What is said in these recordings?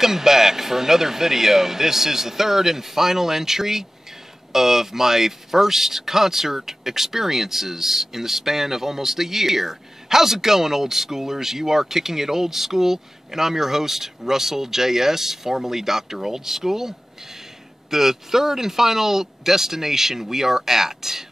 Welcome back for another video. This is the third and final entry of my first concert experiences in the span of almost a year. How's it going, old schoolers? You are kicking it old school, and I'm your host, Russell JS, formerly Dr. Old School. The third and final destination we are at.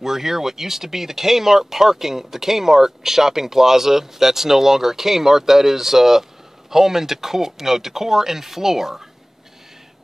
We're here what used to be the Kmart parking, the Kmart shopping plaza. That's no longer Kmart, that is uh, home and decor, no, decor and floor.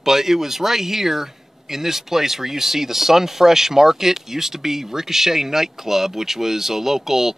But it was right here in this place where you see the Sunfresh Market. Used to be Ricochet Nightclub, which was a local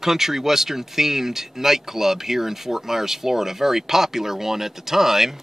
country western themed nightclub here in Fort Myers, Florida. Very popular one at the time,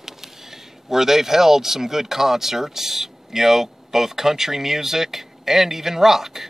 where they've held some good concerts, you know, both country music and even rock.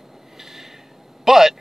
But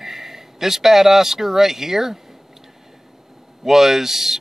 this bad Oscar right here was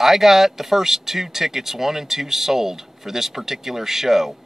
I got the first two tickets, one and two sold for this particular show.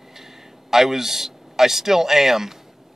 I was, I still am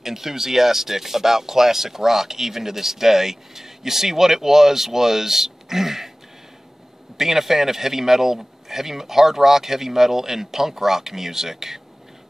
enthusiastic about classic rock even to this day. You see, what it was was being a fan of heavy metal, heavy hard rock, heavy metal, and punk rock music.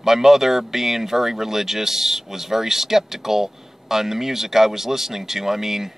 My mother, being very religious, was very skeptical on the music I was listening to. I mean,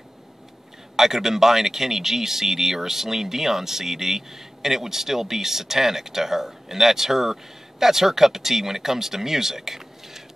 I could have been buying a Kenny G CD or a Celine Dion CD, and it would still be satanic to her. And that's her that's her cup of tea when it comes to music.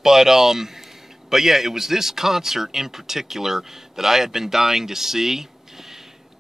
But um but yeah, it was this concert in particular that I had been dying to see.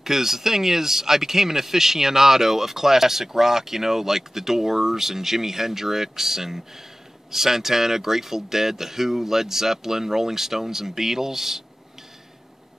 Because the thing is, I became an aficionado of classic rock, you know, like The Doors and Jimi Hendrix and Santana, Grateful Dead, The Who, Led Zeppelin, Rolling Stones, and Beatles.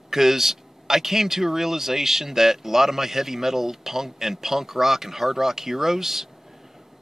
Because I came to a realization that a lot of my heavy metal punk and punk rock and hard rock heroes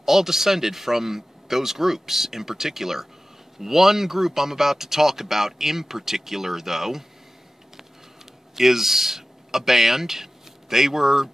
all descended from those groups in particular. One group I'm about to talk about in particular, though, is a band. They were,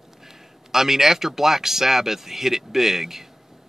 I mean, after Black Sabbath hit it big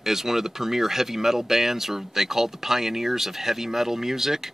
as one of the premier heavy metal bands, or they called the pioneers of heavy metal music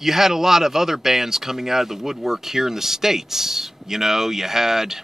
you had a lot of other bands coming out of the woodwork here in the states. You know, you had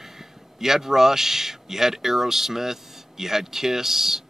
you had Rush, you had Aerosmith, you had Kiss,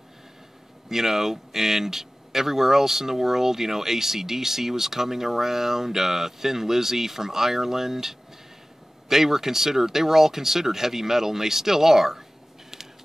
you know, and everywhere else in the world, you know, ACDC was coming around, uh, Thin Lizzy from Ireland. They were considered, they were all considered heavy metal, and they still are.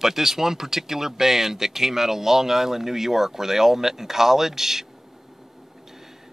But this one particular band that came out of Long Island, New York, where they all met in college,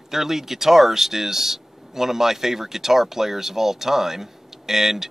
their lead guitarist is one of my favorite guitar players of all time. And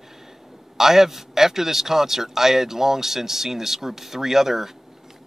I have, after this concert, I had long since seen this group three other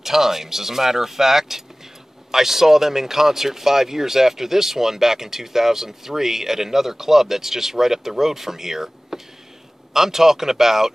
times. As a matter of fact, I saw them in concert five years after this one back in 2003 at another club that's just right up the road from here. I'm talking about,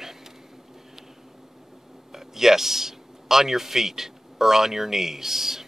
yes, on your feet or on your knees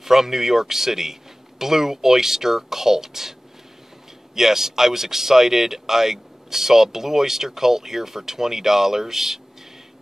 from New York City. Blue Oyster Cult. Yes, I was excited. I saw Blue Oyster Cult here for $20.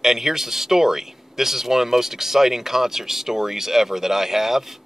And here's the story. This is one of the most exciting concert stories ever that I have.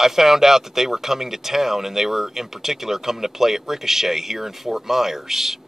I found out that they were coming to town, and they were, in particular, coming to play at Ricochet here in Fort Myers.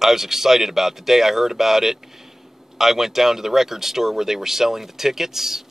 I was excited about it. The day I heard about it, I went down to the record store where they were selling the tickets,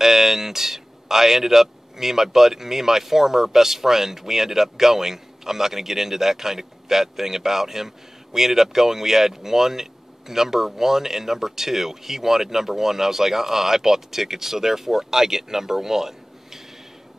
and I ended up me and my bud, me and my former best friend, we ended up going. I'm not going to get into that kind of that thing about him. We ended up going. We had one number one and number two. He wanted number one, and I was like, uh, uh I bought the tickets, so therefore I get number one.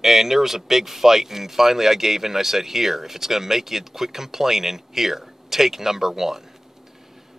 And there was a big fight, and finally I gave in. I said, here, if it's going to make you quit complaining, here, take number one,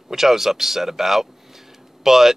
which I was upset about. But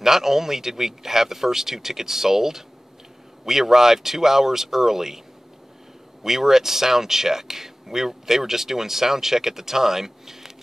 not only did we have the first two tickets sold, we arrived two hours early. We were at sound check. We they were just doing sound check at the time,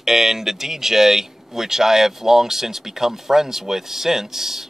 and the DJ, which I have long since become friends with since,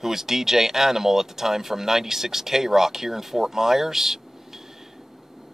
who was DJ Animal at the time from 96 K Rock here in Fort Myers.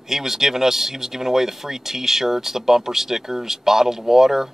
He was giving us he was giving away the free T-shirts, the bumper stickers, bottled water,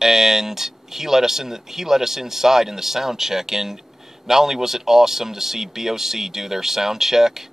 and he let us in the, he let us inside in the sound check and not only was it awesome to see BOC do their sound check,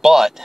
but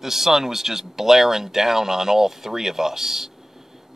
the sun was just blaring down on all three of us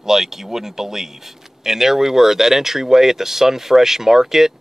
like you wouldn't believe. And there we were, that entryway at the Sunfresh Market.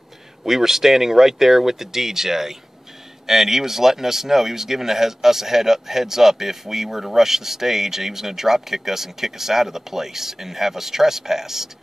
We were standing right there with the DJ. And he was letting us know, he was giving us a head up, heads up if we were to rush the stage, he was going to drop kick us and kick us out of the place and have us trespassed.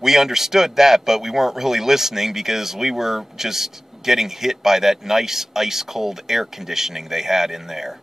We understood that, but we weren't really listening because we were just getting hit by that nice ice cold air conditioning they had in there.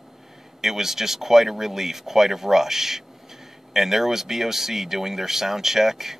It was just quite a relief, quite a rush and there was BOC doing their sound check.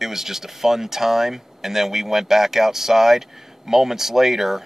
It was just a fun time, and then we went back outside. Moments later,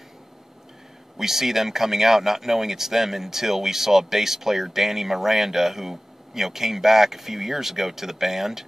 we see them coming out, not knowing it's them until we saw bass player Danny Miranda, who you know came back a few years ago to the band.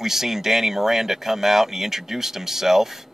We seen Danny Miranda come out, and he introduced himself.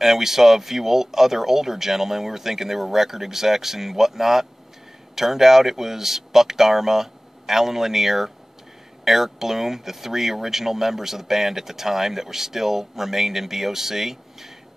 And we saw a few old, other older gentlemen. We were thinking they were record execs and whatnot. Turned out it was Buck Dharma, Allen Lanier, Eric Bloom, the three original members of the band at the time that were still remained in BOC,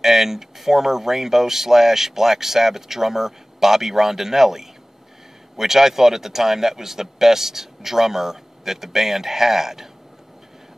and former Rainbow slash Black Sabbath drummer Bobby Rondinelli, which I thought at the time that was the best drummer that the band had.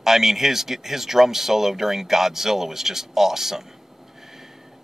I mean, his his drum solo during Godzilla was just awesome.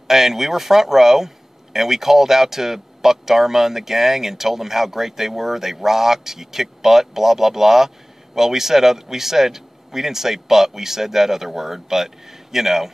And we were front row, and we called out to Buck Dharma and the gang and told them how great they were. They rocked. You kicked butt. Blah blah blah. Well, we said we said we didn't say but. We said that other word, but you know.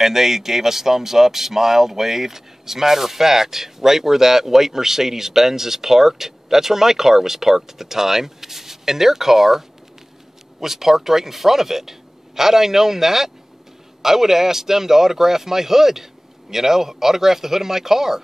And they gave us thumbs up, smiled, waved. As a matter of fact, right where that white Mercedes Benz is parked, that's where my car was parked at the time, and their car was parked right in front of it. Had I known that, I would have asked them to autograph my hood. You know, autograph the hood of my car.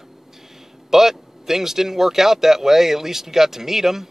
But things didn't work out that way. At least we got to meet him.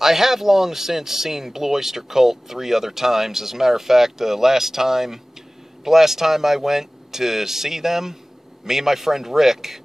I have long since seen Blue Oyster Cult three other times. As a matter of fact, the last time, the last time I went to see them, me and my friend Rick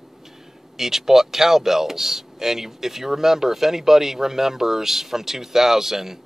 each bought cowbells. And you, if you remember, if anybody remembers from 2000,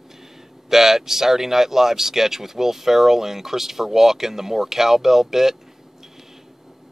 that Saturday Night Live sketch with Will Ferrell and Christopher Walken, the more cowbell bit,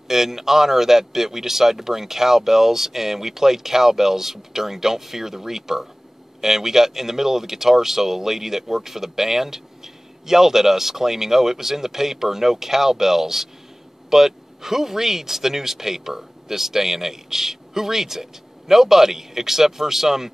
in honor of that bit, we decided to bring cowbells, and we played cowbells during Don't Fear the Reaper. And we got in the middle of the guitar solo, a lady that worked for the band yelled at us, claiming, oh, it was in the paper, no cowbells. But who reads the newspaper this day and age? Who reads it? Nobody, except for some,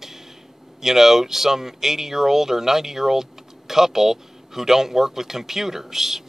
you know, some 80 year old or 90 year old couple who don't work with computers.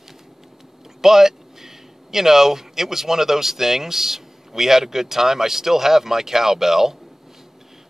But you know, it was one of those things. We had a good time. I still have my cowbell.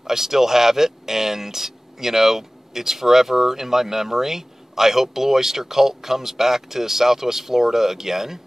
I still have it, and, you know, it's forever in my memory. I hope Blue Oyster Cult comes back to Southwest Florida again.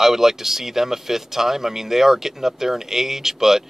I would like to see them a fifth time. I mean, they are getting up there in age, but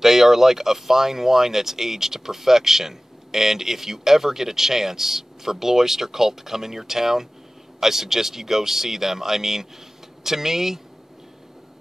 they are like a fine wine that's aged to perfection. And if you ever get a chance for Blue Oyster Cult to come in your town, I suggest you go see them. I mean, to me,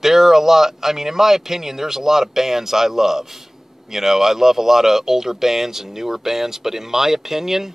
there are a lot, I mean, in my opinion, there's a lot of bands I love. You know, I love a lot of older bands and newer bands, but in my opinion,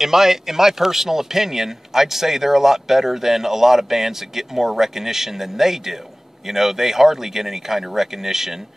in my in my personal opinion, I'd say they're a lot better than a lot of bands that get more recognition than they do. You know, they hardly get any kind of recognition,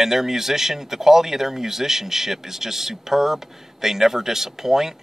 and their musician, the quality of their musicianship is just superb. They never disappoint.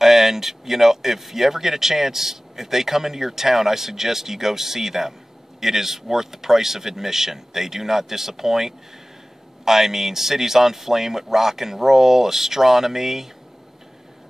And, you know, if you ever get a chance if they come into your town, I suggest you go see them. It is worth the price of admission. They do not disappoint. I mean, Cities on Flame with rock and roll, astronomy.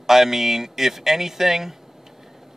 I mean, if anything,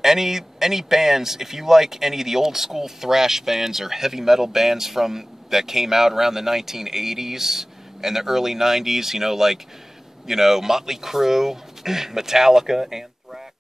any any bands, if you like any of the old school thrash bands or heavy metal bands from that came out around the 1980s and the early 90s, you know, like you know Motley Crue, Metallica, Anthrax,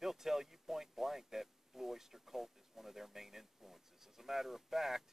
he'll tell you point blank that Blue Oyster Cult is one of their main influences. As a matter of fact,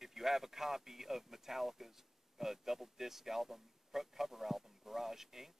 if you have a copy of Metallica's uh, double disc album, cover album, Garage Inc.,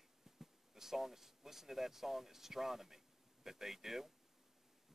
the song is, listen to that song Astronomy that they do.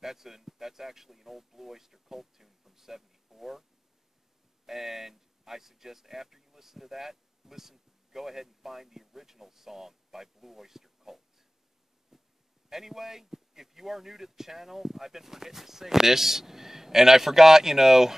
That's a that's actually an old Blue Oyster Cult tune from '74, and I suggest after you listen to that, listen, go ahead and find the original song by Blue Oyster Cult. Anyway, if you are new to the channel, I've been forgetting to say this, and I forgot, you know,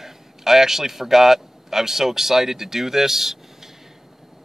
I actually forgot. I was so excited to do this.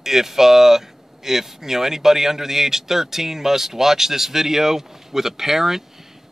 If, uh, if you know anybody under the age 13 must watch this video with a parent,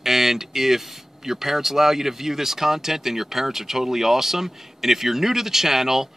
and if your parents allow you to view this content, then your parents are totally awesome. And if you're new to the channel,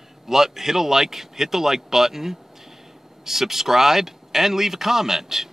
hit a like, hit the like button, subscribe, and leave a comment.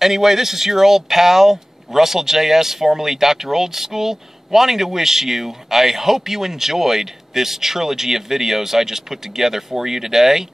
Anyway, this is your old pal, Russell JS, formerly Dr. Old School, wanting to wish you, I hope you enjoyed this trilogy of videos I just put together for you today.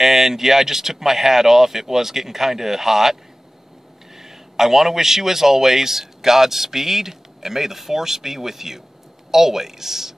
And yeah, I just took my hat off. It was getting kind of hot. I want to wish you, as always, Godspeed, and may the Force be with you. Always.